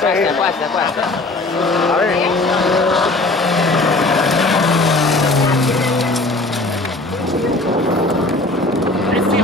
cuesta, cuesta, cuesta. A ver. E si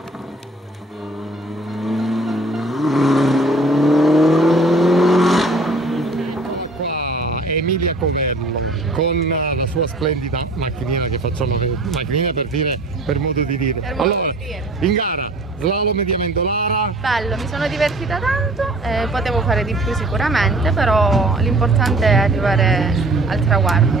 per modo di dire modo allora di dire. in gara slalom di Amendolara Bello, mi sono divertita tanto, eh, potevo fare di più sicuramente, però l'importante è arrivare al traguardo.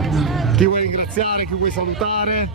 chi vuoi ringraziare chi vuoi salutare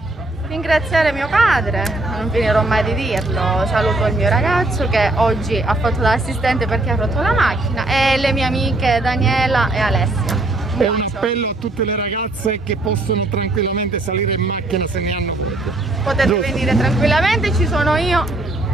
Ringraziare mio padre, non finirò mai di dirlo, saluto il mio ragazzo che oggi ha fatto l'assistente perché ha rotto la macchina e le mie amiche Daniela e Alessia. È un appello a tutte le ragazze che possono tranquillamente salire in macchina se ne hanno voglia Potete Giusto. venire tranquillamente, ci sono io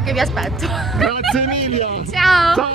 che vi aspetto. grazie Emilia Ciao! ciao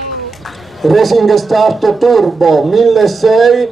Racing Start Turbo 1006,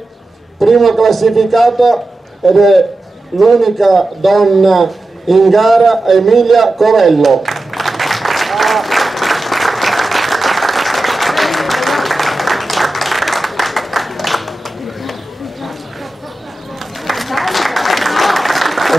primo classificato ed è l'unica donna in gara Emilia Covello.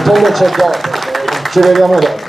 Poi c'è dopo, ci vediamo dopo.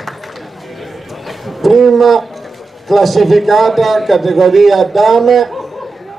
Prima classificata categoria dame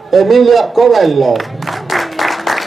Emilia Covello.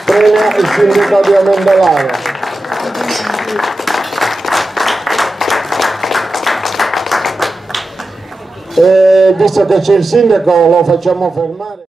Premia il sindaco di Amendolara. E visto che c'è il sindaco lo facciamo fermare.